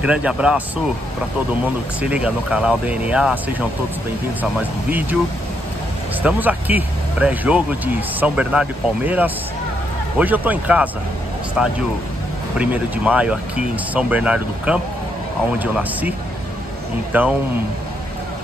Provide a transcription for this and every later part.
Grande abraço para todo mundo que se liga no canal DNA. Sejam todos bem-vindos a mais um vídeo. Estamos aqui, pré-jogo de São Bernardo e Palmeiras. Hoje eu tô em casa, estádio 1 de maio aqui em São Bernardo do Campo, onde eu nasci. Então,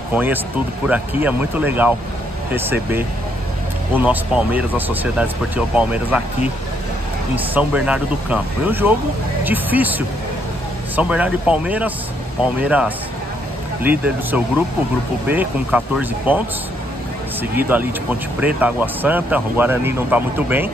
conheço tudo por aqui, é muito legal receber o nosso Palmeiras, a Sociedade Esportiva Palmeiras aqui em São Bernardo do Campo. E um jogo difícil. São Bernardo e Palmeiras. Palmeiras líder do seu grupo, grupo B, com 14 pontos. Seguido ali de Ponte Preta, Água Santa. O Guarani não está muito bem.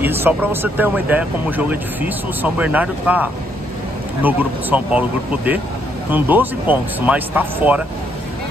E só para você ter uma ideia como o jogo é difícil, o São Bernardo está no grupo São Paulo, grupo D, com 12 pontos, mas está fora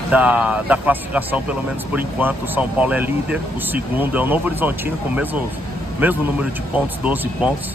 da, da classificação, pelo menos por enquanto. O São Paulo é líder, o segundo é o Novo Horizontino com o mesmo, mesmo número de pontos, 12 pontos.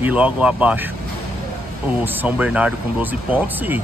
E logo abaixo o São Bernardo com 12 pontos. E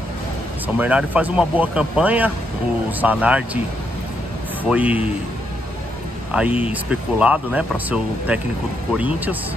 São Bernardo faz uma boa campanha. O Zanardi foi aí especulado né, para ser o técnico do Corinthians,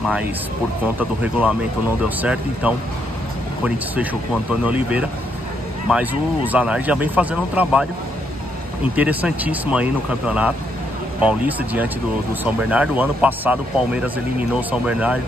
mas por conta do regulamento não deu certo, então o Corinthians fechou com o Antônio Oliveira. Mas o Zanardi já vem fazendo um trabalho interessantíssimo aí no campeonato paulista diante do, do São Bernardo. O ano passado o Palmeiras eliminou o São Bernardo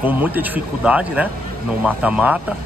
com muita dificuldade, né? No mata-mata.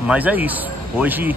Mas é isso. Hoje,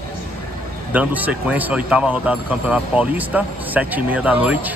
dando sequência à oitava rodada do Campeonato Paulista, sete e meia da noite.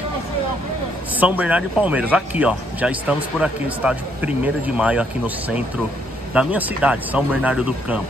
São Bernardo e Palmeiras, aqui ó, já estamos por aqui, estádio 1 de maio, aqui no centro da minha cidade, São Bernardo do Campo.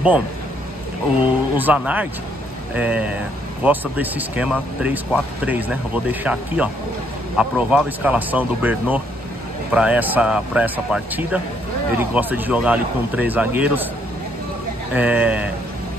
Bom, o, o Zanardi é, gosta desse esquema 3-4-3, né? Eu vou deixar aqui, ó, a provável escalação do Bernot para essa, essa partida. Ele gosta de jogar ali com três zagueiros, é,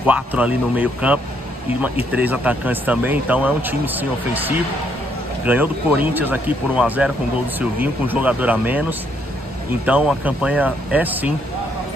quatro ali no meio campo e, e três atacantes também. Então é um time sim ofensivo. Ganhou do Corinthians aqui por 1 a 0 com o gol do Silvinho, com um jogador a menos. Então a campanha é sim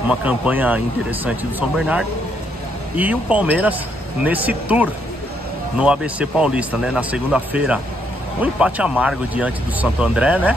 uma campanha interessante do São Bernardo. E o Palmeiras nesse tour no ABC Paulista, né? Na segunda-feira, um empate amargo diante do Santo André, né?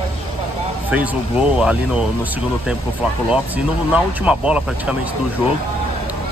Fez o gol ali no, no segundo tempo com o Flaco Lopes e no, na última bola praticamente do jogo,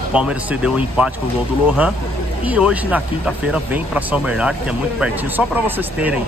o Palmeiras cedeu o um empate com o gol do Lohan. E hoje, na quinta-feira, vem para São Bernardo, que é muito pertinho. Só para vocês terem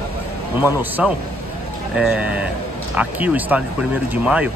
uma noção, é, aqui o estádio de 1 de maio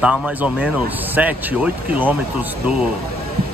tá mais ou menos 7, 8 quilômetros do,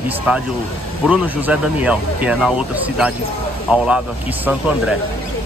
estádio Bruno José Daniel, que é na outra cidade ao lado aqui, Santo André.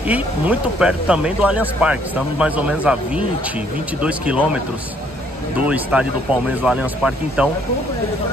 E muito perto também do Allianz Parque, estamos mais ou menos a 20, 22 quilômetros do estádio do Palmeiras do Allianz Parque. Então,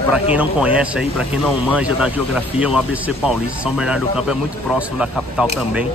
para quem não conhece aí, para quem não manja da geografia, o ABC Paulista, São Bernardo do Campo é muito próximo da capital também.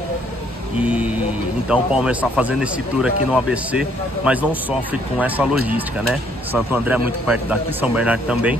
E então o Palmeiras está fazendo esse tour aqui no ABC, mas não sofre com essa logística, né? Santo André é muito perto daqui, São Bernardo também.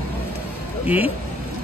E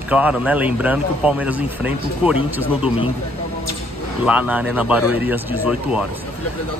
claro, né? Lembrando que o Palmeiras enfrenta o Corinthians no domingo, lá na Arena Barueri às 18 horas.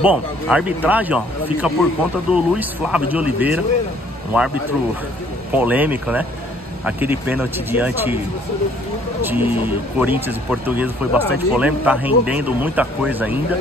Bom, a arbitragem ó, fica por conta do Luiz Flávio de Oliveira, um árbitro polêmico, né? Aquele pênalti diante de Corinthians e Portuguesa foi bastante polêmico, tá rendendo muita coisa ainda.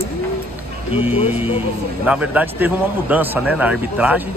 E na verdade teve uma mudança né, na arbitragem.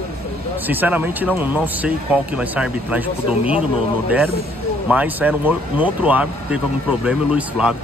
Sinceramente não, não sei qual que vai ser a arbitragem pro domingo no, no derby mas era um, um outro árbitro que teve algum problema e o Luiz Flávio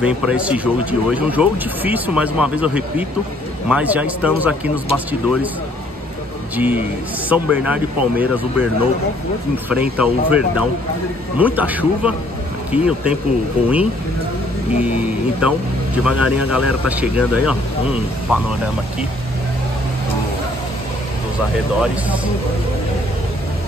vem para esse jogo de hoje. Um jogo difícil, mais uma vez eu repito, mas já estamos aqui nos bastidores de São Bernardo e Palmeiras, o Bernô enfrenta o Verdão. Muita chuva aqui, o tempo ruim. E então, devagarinho a galera tá chegando aí, ó. Um panorama aqui dos arredores.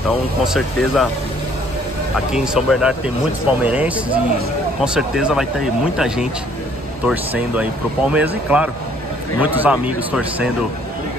Então, com certeza Aqui em São Bernardo tem muitos palmeirenses e com certeza vai ter muita gente torcendo aí pro Palmeiras e claro, muitos amigos torcendo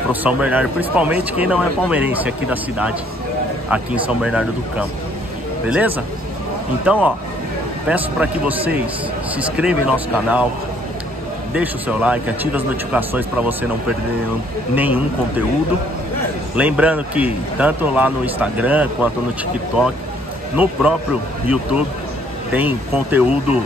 pro São Bernardo, principalmente quem não é palmeirense aqui da cidade, aqui em São Bernardo do Campo. Beleza? Então, ó, peço para que vocês se inscrevam em nosso canal, deixe o seu like, ative as notificações para você não perder nenhum conteúdo. Lembrando que tanto lá no Instagram quanto no TikTok no próprio YouTube tem conteúdo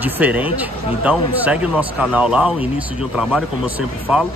diferente. Então segue o nosso canal lá, o início de um trabalho, como eu sempre falo.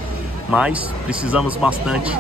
Mas precisamos bastante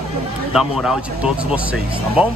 da moral de todos vocês, tá bom?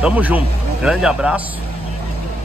Tamo junto! Grande abraço.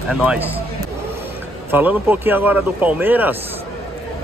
É nós. Falando um pouquinho agora do Palmeiras,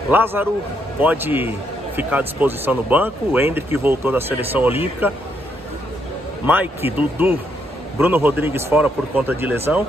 Lázaro pode ficar à disposição no banco. O Hendrick voltou da seleção olímpica. Mike, Dudu, Bruno Rodrigues fora por conta de lesão.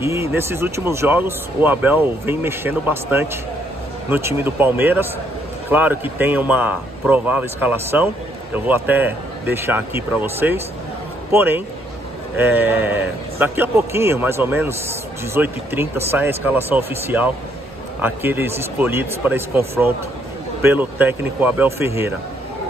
E nesses últimos jogos o Abel vem mexendo bastante no time do Palmeiras. Claro que tem uma provável escalação, eu vou até deixar aqui para vocês. Porém, é, daqui a pouquinho, mais ou menos 18h30, sai a escalação oficial, aqueles escolhidos para esse confronto pelo técnico Abel Ferreira.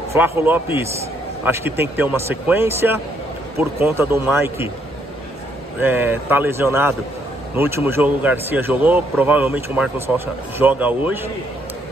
Flávio Lopes, acho que tem que ter uma sequência, por conta do Mike é, tá lesionado. No último jogo o Garcia jogou, provavelmente o Marcos Rocha joga hoje.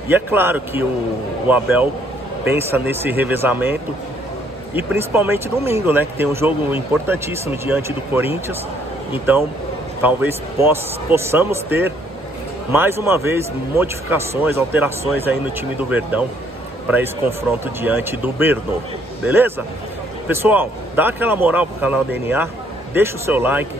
E é claro que o, o Abel pensa nesse revezamento e principalmente domingo, né? Que tem um jogo importantíssimo diante do Corinthians. Então, talvez poss possamos ter mais uma vez modificações, alterações aí no time do Verdão para esse confronto diante do Bernou. Beleza? Pessoal, dá aquela moral pro canal DNA, deixa o seu like,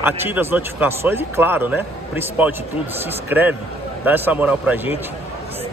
ative as notificações e claro, né? Principal de tudo, se inscreve, dá essa moral pra gente.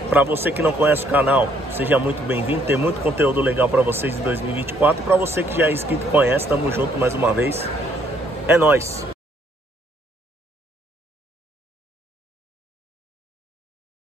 Para você que não conhece o canal, seja muito bem-vindo. Tem muito conteúdo legal para vocês em 2024. Para você que já é inscrito conhece, tamo junto mais uma vez. É nós.